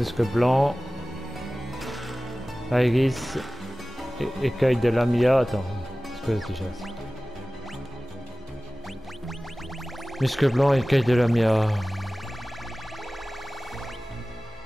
Muscle blanc. Iris. écaille de lamia. Attends, c'est quoi déjà Muscle blanc, écaille de lamia.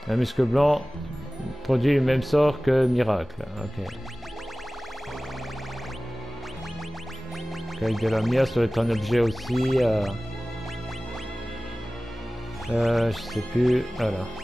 Un muscle blanc produit le même sort que miracle. Ok. Écaille de lamia, ça doit être un objet aussi. Euh... Euh, je sais plus. Voilà.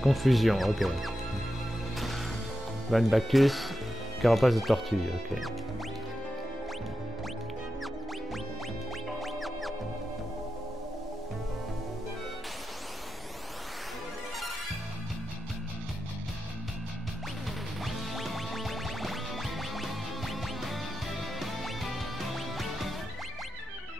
Confusion, ok. Van Bacchus, carapace de tortue, ok.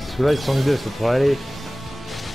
Celui-là, ils sont deux, ça pourrait aller.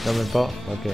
Non, même pas. Ok.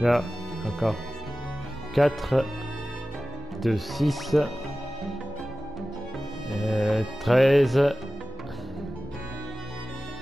Là, encore. 4, 2, 6, 13,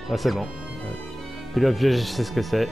ah c'est bon. Puis l'objet, je sais ce que c'est.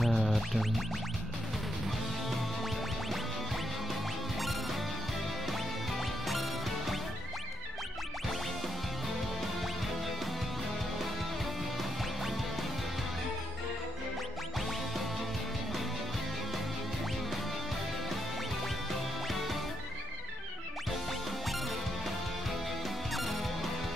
Ouais,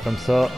comme ça.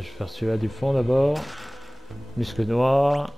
Je vais faire celui-là du fond d'abord. Muscle noir.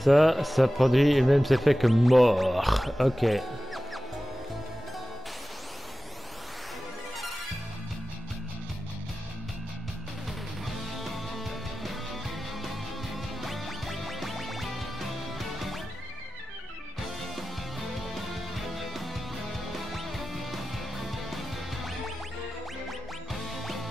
Ça, ça produit le même effet que mort. Ok.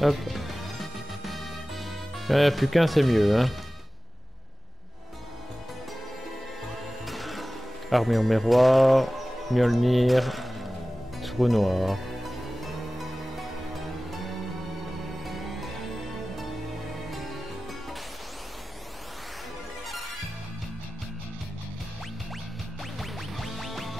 Hop. Euh, plus qu'un, c'est mieux. Hein. Armure miroir, Mjolnir, trou noir.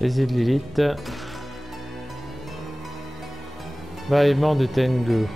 Les îles Lilith. Vaillement de Tengu.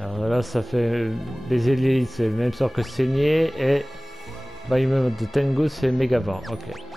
Alors là, ça fait les élites, c'est le même sort que saigner et Vaillement de Tengu, c'est méga vent. Ok.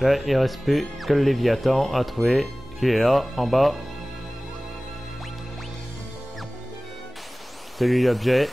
Là il reste plus que le Léviathan à trouver. Qui est là, en bas. C'est lui l'objet.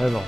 Vraiment.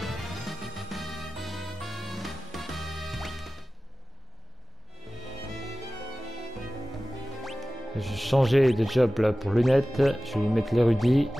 Je vais de job là pour lunettes. Je vais lui mettre l'érudit.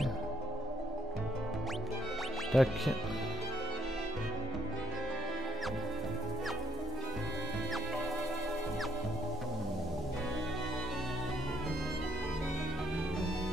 Tac.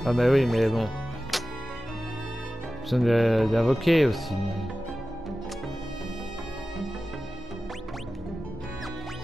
Ah bah oui, mais bon. D'invoquer aussi.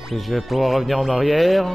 Que je vais pouvoir revenir en arrière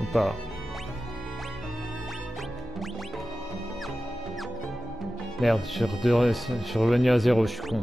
Ou pas? Merde, je suis, je suis revenu à zéro, je suis con.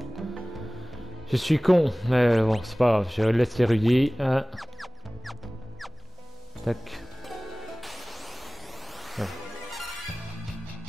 Je suis con, mais bon, c'est pas grave, je laisse l'érudit. Hein. Tac.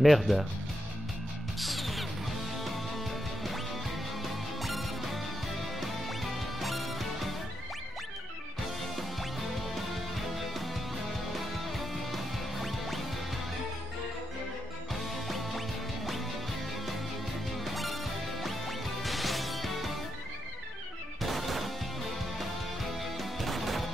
Merde.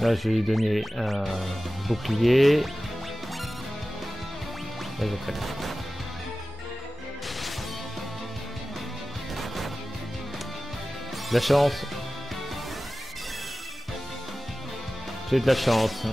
Là, je vais lui donner un bouclier. La chance. J'ai de la chance.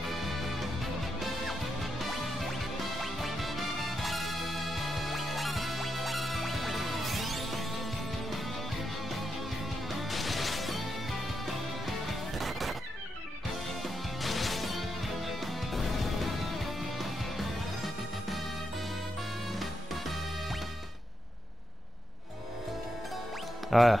Ah,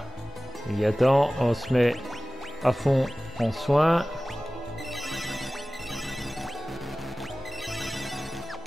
il on se met à fond en soin.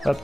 Hop.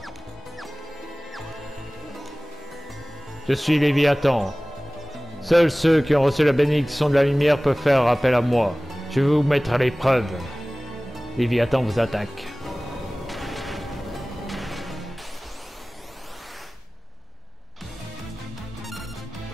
Je suis Léviathan. Seuls ceux qui ont reçu la bénédiction de la lumière peuvent faire appel à moi. Je vais vous mettre à l'épreuve. Léviathan vous attaque.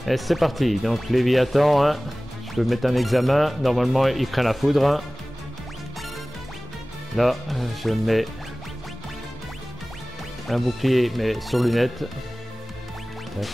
Et c'est parti. Donc Léviathan, hein, je peux mettre un examen. Normalement, il craint la foudre. Là, je mets un bouclier, mais sur lunettes. Tac.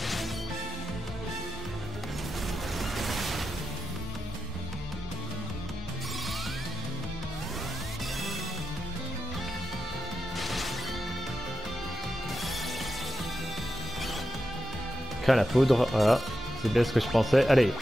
Craint la foudre, voilà. C'est bien ce que je pensais. Allez.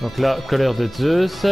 Donc là, colère de Zeus.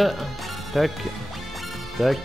Tac. Tac.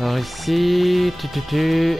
Alors ici, tu tu tu.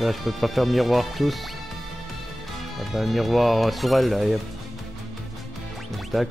Là, je peux pas faire miroir tous. Ah bah, miroir sur elle, là. Tac.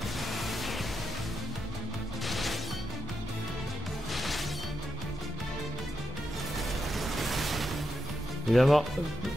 Évidemment,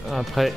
après,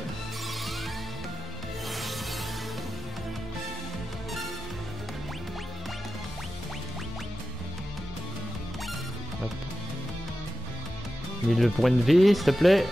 Mille points de vie, s'il te plaît.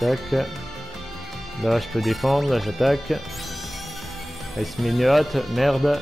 J'attaque. Là, je peux défendre. Là, j'attaque. Il se une. Merde.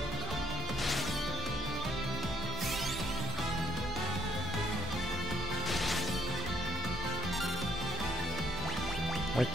Tac.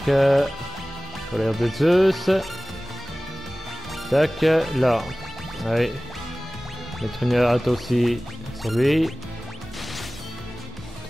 Colère de Zeus. Tac. Là. Allez. Mettre une hâte aussi sur lui.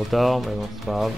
Tard, mais bon, c'est pas grave.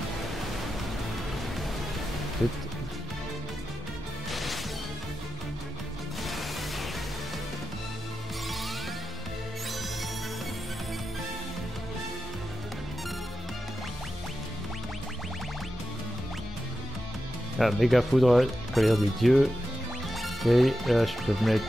Ah, méga foudre, colère des dieux. Ok, euh, je peux mettre.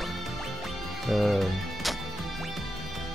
Euh,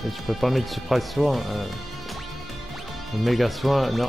et je peux pas mettre suppression. Méga soin, non.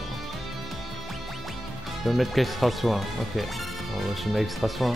Je peux mettre qu'extra soin, ok. Bon, je mets extra soin.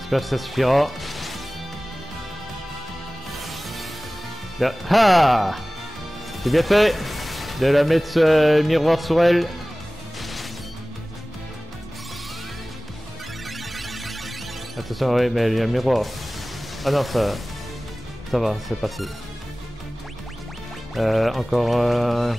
J'espère que ça suffira. C'est bien fait de la mettre euh, miroir sur elle. Attention, oui, mais il y a un miroir. Ah non, ça, ça va, c'est passé. Euh, encore euh,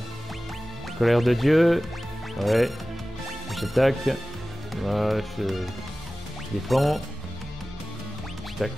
colère de Dieu. Ouais. J'attaque. Ouais, je défends. J'attaque.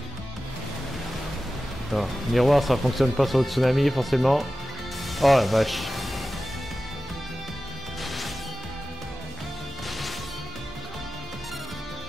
Miroir, ça fonctionne pas sur le tsunami, forcément. Oh la vache.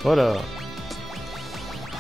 Voilà.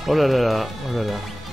Oh là là là, oh là là.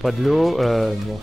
Pas de l'eau, euh, bon.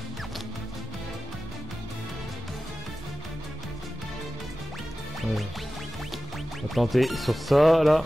On va tenter sur ça, là.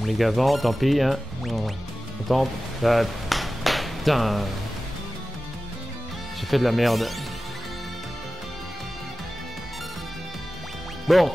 Hmm. Méga tant pis, hein. On. Ah, putain. J'ai fait de la merde. Bon,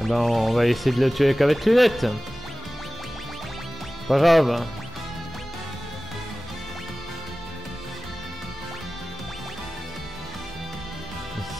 eh ben, on va essayer de le tuer avec lunettes. Pas grave.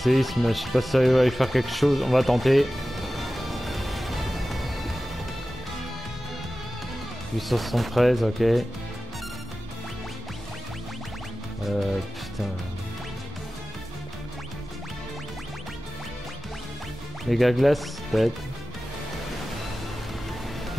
séisme, je sais pas si ça va y faire quelque chose. On va tenter. 873, ok. Euh, putain. Méga glace, peut-être.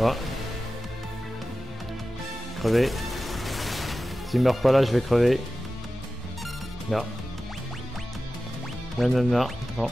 Oh. Crever. S'il meurt pas là, je vais crever. Non. Non, non, non.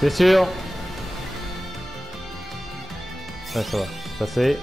T'es sûr Ah, ça va. Passer.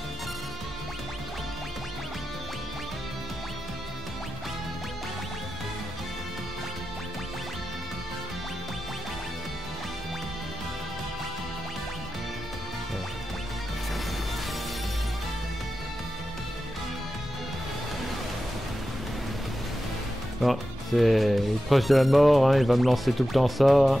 C'est proche de la mort, hein, il va me lancer tout le temps ça.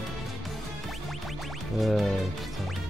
Euh, putain.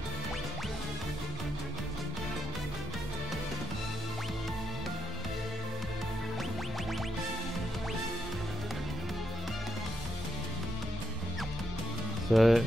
Ouais,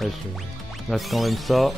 je laisse quand même ça.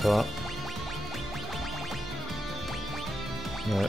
Ça va. Ouais.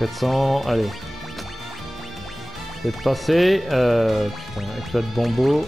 400, allez. C'est passé. Euh, de bombeau.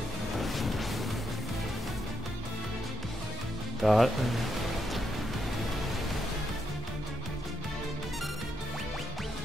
Ah.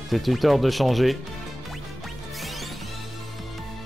C'est tuteur de changer.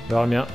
Verra bien.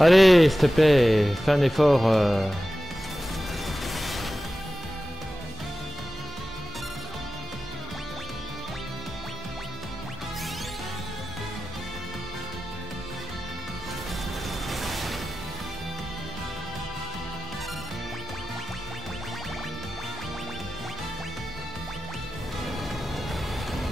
Allez, s'il te plaît, fais un effort. Euh...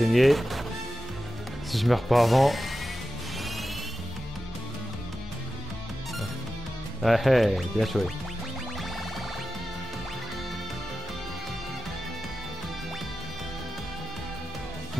Si je meurs pas avant. Ah hey, bien joué.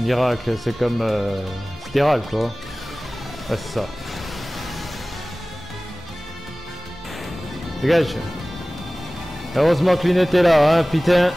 Miracle, c'est comme euh, Stéral quoi. Ah, c'est ça. Dégage. Heureusement que Lunette est là, hein, putain.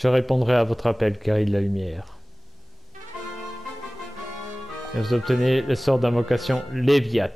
Je répondrai à votre appel, Carrie de la Lumière. vous obtenez le sort d'invocation Léviat.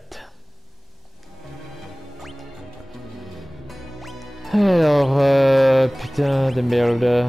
Alors, euh, putain de merde.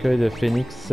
Que de phénix.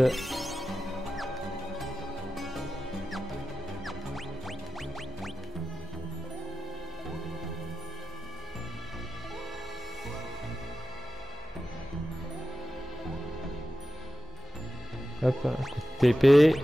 Hop, un coup de TP.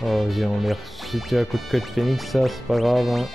Oh vas-y on est ressuscité à coup de queue de phoenix ça c'est pas grave hein.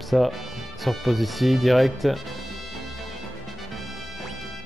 Ça, se repose ici direct.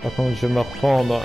Par contre, je vais me reprendre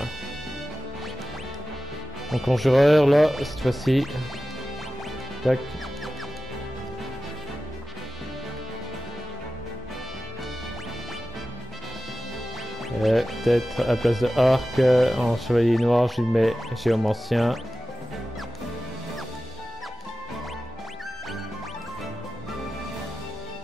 mon conjureur là, cette fois-ci. Tac. Peut-être à place de arc, en chevalier noir, je lui mets géome ancien.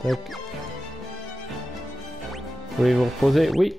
Tac. Vous voulez vous reposer? Oui.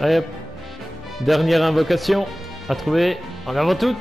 Allez hop. Dernière invocation à trouver. En avant toutes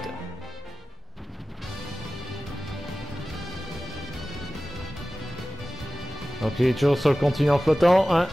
Donc il est toujours sur le continent flottant, hein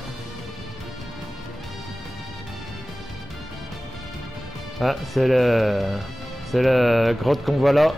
Ah, c'est le... C'est le grotte qu'on voit là.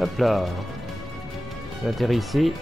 Hop là. Il atterrit ici.